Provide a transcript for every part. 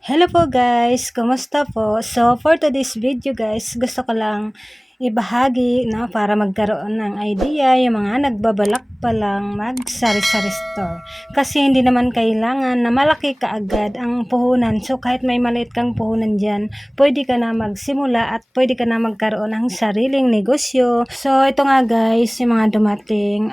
Hello po guys, kumusta po? So for today's video guys, gusto ko lang ibahagi no, para magkaroon ng idea yung mga nagbabalak pa lang mag sari-sari store. Kasi hindi naman kailangan na malaki kaagad ang puhunan. So kahit may maliit kang puhunan dyan, pwede ka na magsimula at pwede ka na magkaroon ng sariling negosyo. So ito nga guys, yung mga dumating,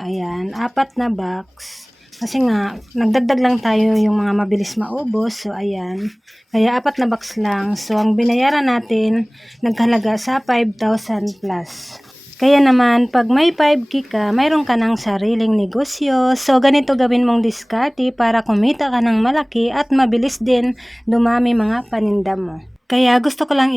ayan, apat na box. Kasi nga, nagdagdag lang tayo yung mga mabilis maubos. So, ayan. Kaya, apat na box lang. So, ang binayaran natin, nagkalaga sa 5,000 plus. Kaya naman, pag may 5K ka, mayroon ka ng sariling negosyo. So, ganito gawin mong diskarte para kumita ka ng malaki at mabilis din dumami mga paninda mo. Kaya gusto ko lang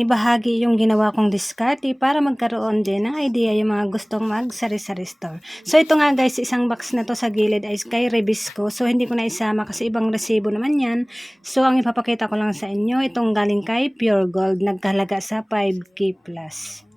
ibahagi yung ginawa kong diskarte para magkaroon din ng idea yung mga gustong mag sari-sari store. So ito nga guys, isang box na to sa gilid ay kay Rebisco. So hindi ko na isama kasi ibang resibo naman yan. So ang ipapakita ko lang sa inyo, itong galing kay Pure Gold, nagkalaga sa 5K plus.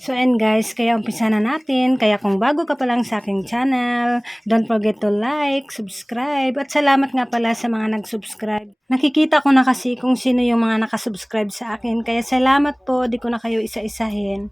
So and guys, kaya umpisa na natin. Kaya kung bago ka pa lang sa aking channel, don't forget to like, subscribe, at salamat nga pala sa mga nag-subscribe. Nakikita ko na kasi kung sino yung mga nakasubscribe sa akin. Kaya salamat po, di ko na kayo isa-isahin.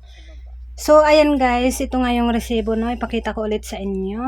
So ayan guys, ito nga yung resibo no, ipakita ko ulit sa inyo.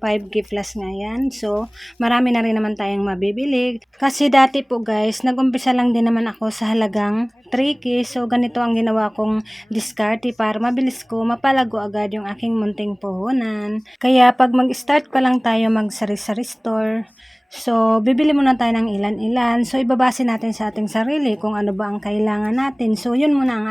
5K plus nga yan. So, marami na rin naman tayong mabibili. Kasi dati po guys, nag-umpisa lang din naman ako sa halagang 3K. So, ganito ang ginawa kong diskarte para mabilis ko mapalago agad yung aking munting puhunan. Kaya pag mag-start pa lang tayo mag-sari-sari store, So, bibili muna tayo ng ilan-ilan. So, ibabase natin sa ating sarili kung ano ba ang kailangan natin. So, yun muna ang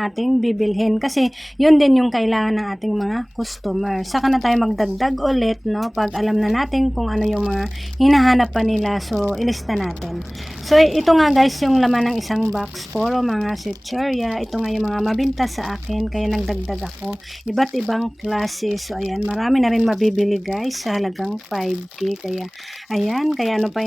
ating bibilhin kasi yun din yung kailangan ng ating mga customer. Saka na tayo magdagdag ulit, no? Pag alam na natin kung ano yung mga hinahanap pa nila. So, ilista natin. So, ito nga guys yung laman ng isang box. Puro mga sitcheria. Ito nga yung mga mabinta sa akin. Kaya nagdagdag ako. Iba't ibang klase. So, ayan. Marami na rin mabibili guys sa halagang 5K. Kaya, ayan. Kaya ano pa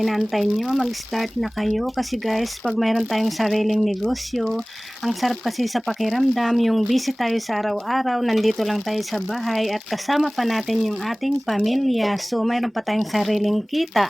inaantay nyo, mag-start na kayo. Kasi guys, pag mayroon tayong sariling negosyo, ang sarap kasi sa pakiramdam, yung busy tayo sa araw-araw, nandito lang tayo sa bahay at kasama pa natin yung ating pamilya. So, mayroon pa tayong sariling kita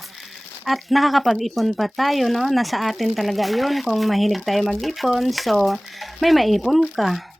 at nakakapag-ipon pa tayo, no? Nasa atin talaga yun kung mahilig tayo mag-ipon. So, may maipon ka.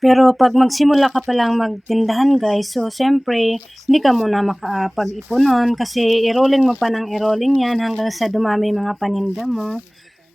Pero pag magsimula ka pa lang magtindahan guys, so siyempre hindi ka muna makapag-ipunon kasi i-rolling mo pa ng i-rolling yan hanggang sa dumami mga paninda mo.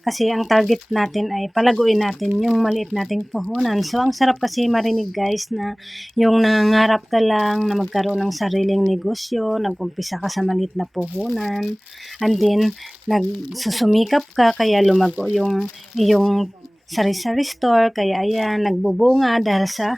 Kasi ang target natin ay palaguin natin yung maliit nating puhunan. So ang sarap kasi marinig guys na yung nangangarap ka lang na magkaroon ng sariling negosyo, nag-umpisa ka sa maliit na puhunan, and then nagsusumikap ka kaya lumago yung iyong sari-sari store, kaya ayan, nagbubunga dahil sa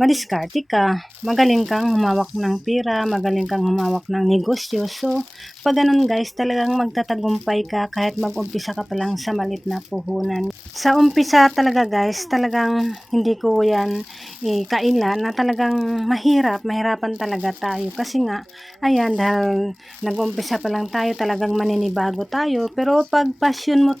madiskarte ka, magaling kang humawak ng pira, magaling kang humawak ng negosyo. So, pag ganun guys, talagang magtatagumpay ka kahit mag-umpisa ka pa lang sa malit na puhunan. Sa umpisa talaga guys, talagang hindi ko yan eh, kaila na talagang mahirap, mahirapan talaga tayo. Kasi nga, ayan, dahil nag-umpisa pa lang tayo, talagang maninibago tayo. Pero pag passion mo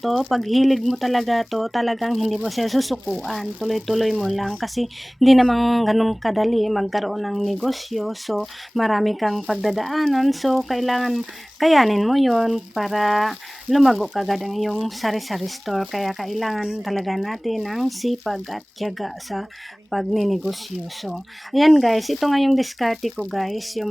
to, pag hilig mo talaga to, talagang hindi mo siya susukuan. Tuloy-tuloy mo lang kasi hindi namang ganun kadali magkaroon ng negosyo. So, marami kang pagdadaanan. So, kailangan kayanin mo yon para lumago kagad ang iyong sari-sari store. Kaya kailangan talaga natin ng sipag at tiyaga sa pagninegosyo. So, ayan guys, ito nga yung diskarte ko guys, yung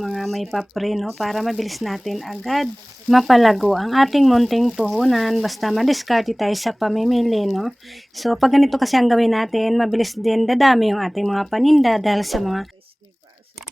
mga may papre, no, para mabilis natin agad mapalago ang ating munting puhunan basta madiskarte tayo sa pamimili, no. So, pag ganito kasi ang gawin natin, mabilis din dadami yung ating mga paninda dahil sa mga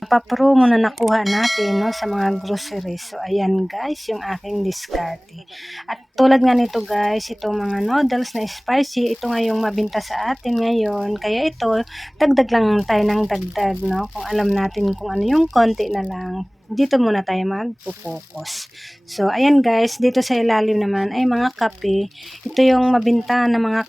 pa-promo na nakuha natin no, sa mga groceries. So, ayan guys, yung aking diskarte. At tulad nga nito guys, itong mga noodles na spicy, ito nga yung mabinta sa atin ngayon. Kaya ito, dagdag lang tayo ng dagdag, no? Kung alam natin kung ano yung konti na lang dito muna tayo magpo-focus. So, ayan guys, dito sa ilalim naman ay mga kape. Ito yung mabinta na mga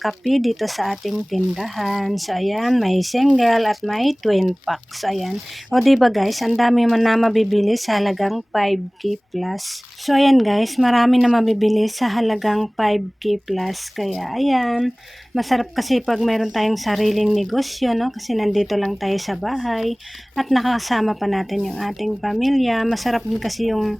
kape dito sa ating tindahan. So, ayan, may single at may twin packs. Ayan. O, diba guys, ang dami man na mabibili sa halagang 5K plus. So, ayan guys, marami na mabibili sa halagang 5K plus. Kaya, ayan, masarap kasi pag mayroon tayong sariling negosyo, no? Kasi nandito lang tayo sa bahay at nakakasama pa natin yung ating pamilya kaya masarap din kasi yung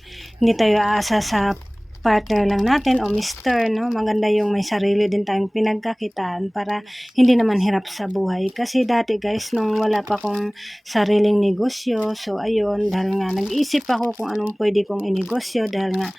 hindi tayo aasa sa partner lang natin o mister, no? Maganda yung may sarili din tayong pinagkakitaan para hindi naman hirap sa buhay. Kasi dati guys, nung wala pa akong sariling negosyo, so ayun, dahil nga nag-isip ako kung anong pwede kong inegosyo dahil nga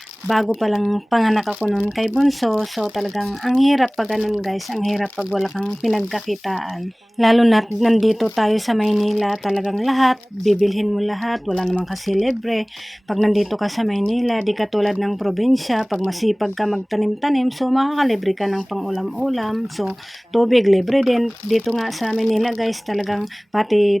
bago pa lang panganak ako noon kay Bunso. So talagang ang hirap pag ganun guys, ang hirap pag wala kang pinagkakitaan. Lalo na nandito tayo sa Maynila, talagang lahat, bibilhin mo lahat, wala namang kasi libre. Pag nandito ka sa Maynila, di katulad ng probinsya, pag masipag ka magtanim-tanim, so makakalibre ka ng pangulam-ulam. So tubig libre din. Dito nga sa Maynila guys, talagang pati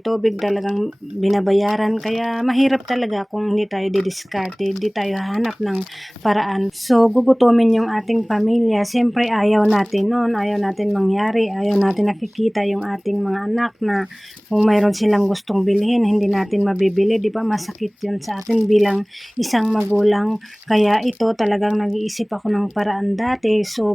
tubig talagang binabayaran. Kaya mahirap talaga kung hindi tayo didiskarte, hindi tayo hanap ng paraan. So, gugutomin yung ating pamilya. Siyempre, ayaw natin noon. Ayaw natin mangyari. Ayaw natin nakikita yung ating mga anak na kung mayroon silang gustong bilhin, hindi natin mabibili. Di ba? Masakit yun sa atin bilang isang magulang. Kaya ito talagang nag-iisip ako ng paraan dati. So,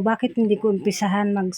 bakit hindi ko umpisahan mag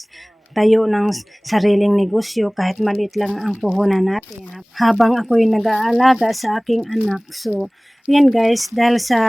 tayo ng sariling negosyo kahit maliit lang ang puhunan natin habang ako'y nag-aalaga sa aking anak. So, yan guys, dahil sa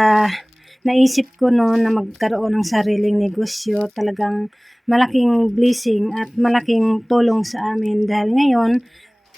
naisip ko noon na magkaroon ng sariling negosyo, talagang malaking blessing at malaking tulong sa amin. Dahil ngayon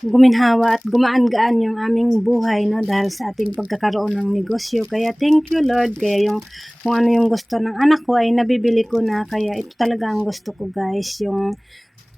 guminhawa at gumaan-gaan yung aming buhay no dahil sa ating pagkakaroon ng negosyo. Kaya thank you Lord. Kaya yung kung ano yung gusto ng anak ko ay nabibili ko na. Kaya ito talaga ang gusto ko guys. Yung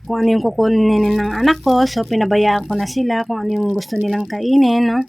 kung ano yung kukunin ng anak ko. So pinabayaan ko na sila. Kung ano yung gusto nilang kainin no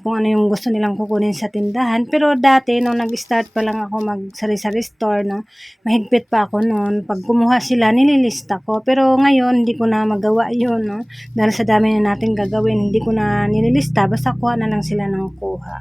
kung ano yung gusto nilang kukunin sa tindahan. Pero dati, nung nag-start pa lang ako mag-sari-sari store, no, mahigpit pa ako noon. Pag kumuha sila, nililista ko. Pero ngayon, hindi ko na magawa yun, no. Dahil sa dami na natin gagawin, hindi ko na nililista. Basta kuha na lang sila ng kuha.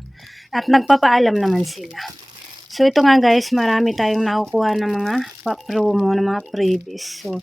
At nagpapaalam naman sila. So, ito nga guys, marami tayong nakukuha ng mga promo, ng mga freebies. So,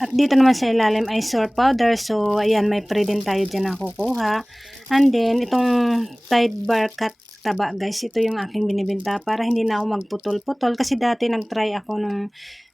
at dito naman sa ilalim ay sour powder. So, ayan, may pre din tayo dyan na kukuha. And then, itong Tide Bar Cut taba guys, ito yung aking binibenta para hindi na ako magputol-putol. Kasi dati nagtry ako ng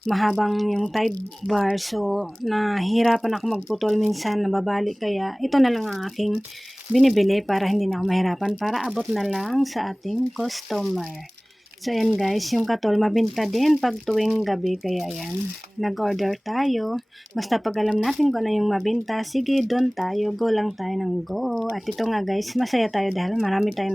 mahabang yung Tide Bar. So, nahirapan ako magputol minsan, nababali. Kaya, ito na lang ang aking binibili para hindi na ako mahirapan. Para abot na lang sa ating customer. So, ayan guys, yung katol, mabinta din pag tuwing gabi. Kaya ayan, nag-order tayo. Basta pag alam natin kung ano yung mabinta, sige, doon tayo. Go lang tayo ng go. At ito nga guys, masaya tayo dahil marami tayong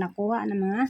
nakuha ng mga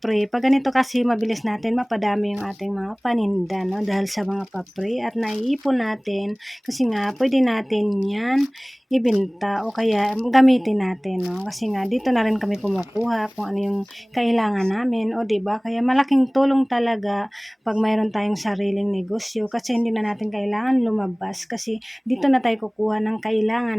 pre. Pag ganito kasi, mabilis natin mapadami yung ating mga paninda, no? Dahil sa mga papre at naiipon natin. Kasi nga, pwede natin yan ibenta o kaya gamitin natin, no? Kasi nga, dito na rin kami kumukuha kung ano yung kailangan namin, o ba Kaya malaking tulong talaga pag mayroon tayong sariling negosyo kasi hindi na natin kailangan lumabas kasi dito na tayo kukuha ng kailangan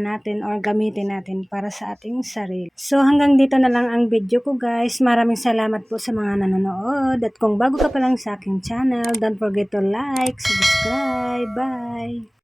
natin or gamitin natin para sa ating sarili. So, hanggang dito na lang ang video ko guys. Maraming salamat po sa mga nanonood at kung bago ka pa lang sa aking channel, don't forget to like, subscribe, bye!